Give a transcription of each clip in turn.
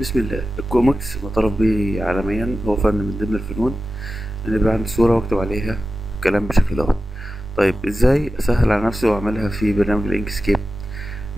بسم الله. الكوميكس معترف به عالميا. هو فن من ضمن الفنون ان يبقى عندي صورة واكتب عليها كلام بالشكل دوت طيب إزاي أسهل على نفسي وأعملها في برنامج ال Inkscape؟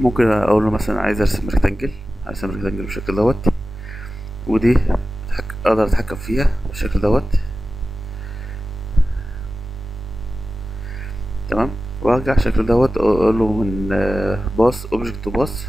ممكن أقول له مثلا عايز أرسم rectangle أرسم rectangle بالشكل دوت. ودي أقدر أتحكم فيها بالشكل دوت. تمام؟ وأرجع الشكل دوت أقول له من Path Object Path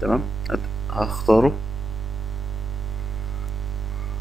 تمام؟ هختاره.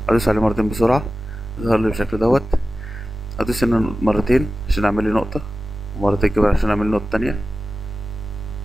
أدوس عليه مرتين بسرعة يظهر لي بالشكل دوت. أدوس هنا مرتين عشان أعمل لي نقطة ومرتين كمان عشان أعمل نقطة تانية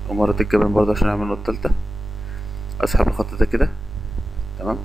ومرتين كمان برضه عشان أعمل نقطة تالتة. أسحب الخط ده كده تمام؟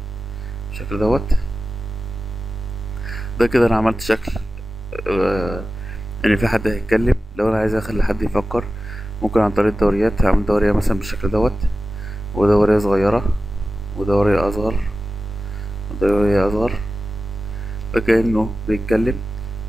بالشكل دوت. ده كده أنا عملت شكل آه إن في حد هيتكلم. لو أنا عايز أخلي حد يفكر ممكن عن طريق الدوريات هعمل دورية مثلا بالشكل دوت. ودورية صغيرة ودورية أصغر. ودورية اصغر ده كأنه بيتكلم.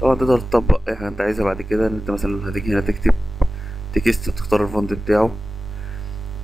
طبعا تقدر تطبق أي حاجة أنت عايزها. بعد كده إن أنت مثلا هتيجي هنا تكتب text تختار ال font بتاعه.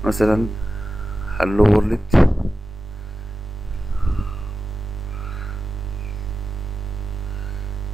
مثلا Hello World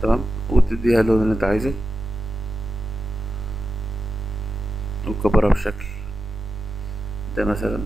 تمام؟ وتديها اللون اللي أنت عايزه. وتكبرها بشكل. ده مثلا.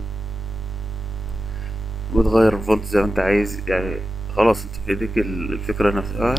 وتغير الفونت زي ما انت عايز يعني خلاص انت في ايديك ال- الفكرة نفسها.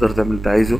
تقدر تعمل اللي انت عايزه.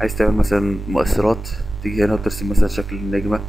عايز تعمل مثلا مؤثرات تيجي هنا وترسم مثلا شكل النجمة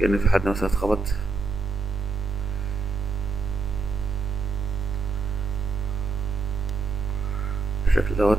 كأن في حد مثلا اتخبط. بالشكل دوت.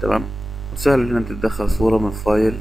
تمام؟ وسهل إن أنت تدخل صورة من File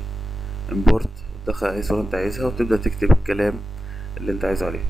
Import وتدخل أي صورة أنت عايزها وتبدأ تكتب الكلام اللي أنت عايزه عليه.